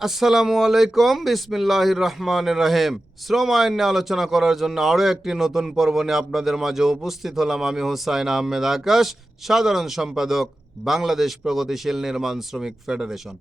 আসসালামু আলাইকুম বিসমিল্লাহ রহমান রাহেম। শ্রম আইন নিয়ে আলোচনা করার জন্য আরও একটি নতুন পর্ব নিয়ে আপনাদের মাঝে উপস্থিত হলাম আমি হোসাইন আহমেদ আকাশ, সাধারণ সম্পাদক। বাংলাদেশ প্রগতিশীল নির্মাণ শ্রমিক ফেডারেশন।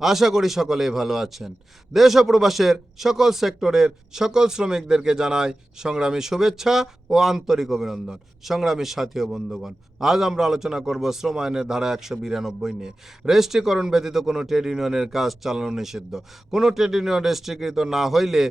আশা করি সকলেই ভালো আছেন। দেশ ও প্রবাসের সকল সেক্টরের সকল শ্রমিকদেরকে জানাই সংগ্রামী শুভেচ্ছা ও আন্তরিক অভিনন্দন। সংগ্রামী সাথী ও বন্ধুগণ, আজ আমরা আলোচনা করব শ্রম আইনের ধারা একশো বিরানব্বই নিয়ে। রেজিস্ট্রিকরণ ব্যতীত কোনো ট্রেড ইউনিয়নের কাজ চালানো নিষিদ্ধ। কোনো ট্রেড ইউনিয়ন রেজিস্ট্রিকৃত না হইলে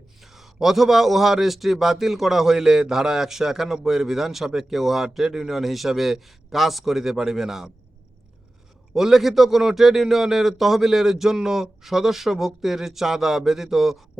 অথবা উহা রেজিস্ট্রি বাতিল করা হইলে ধারা একশো একানব্বইয়ের বিধান সাপেক্ষে উহা ট্রেড ইউনিয়ন হিসাবে কাজ করিতে পারিবে না। উল্লেখিত কোনো ট্রেড ইউনিয়নের তহবিলের জন্য সদস্য ভুক্তির চাঁদা ব্যতীত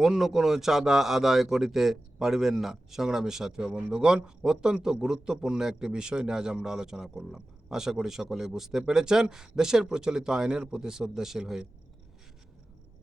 অন্য কোনো চাঁদা আদায় করিতে পারিবেন না। সংগ্রামের সাথী বন্ধুগণ, অত্যন্ত গুরুত্বপূর্ণ একটি বিষয় নিয়ে আজ আমরা আলোচনা করলাম। আশা করি সকলে বুঝতে পেরেছেন, দেশের প্রচলিত আইনের প্রতি শ্রদ্ধাশীল হয়ে।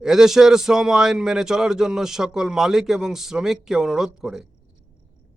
এদেশের শ্রম আইন মেনে চলার জন্য সকল মালিক এবং শ্রমিককে অনুরোধ করে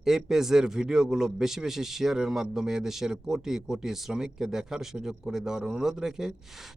এই পেজের ভিডিওগুলো বেশি বেশি শেয়ারের মাধ্যমে এদেশের কোটি কোটি শ্রমিককে দেখার সুযোগ করে দেওয়ার অনুরোধ রেখে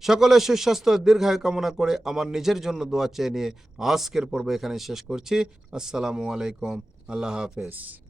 সকলের সুস্বাস্থ্য দীর্ঘায়ু কামনা করে আমার নিজের জন্য দোয়া চেয়ে নিয়ে আজকের পর্ব এখানে শেষ করছি। আসসালামু আলাইকুম। আল্লাহ হাফেজ।